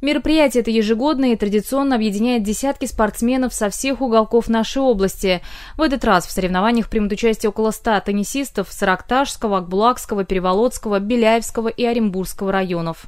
Мероприятие это ежегодное и традиционно объединяет десятки спортсменов со всех уголков нашей области. В этот раз в соревнованиях примут участие около 100 теннисистов Саракташского, Акбулакского, Переволодского, Беляевского и Оренбургского районов.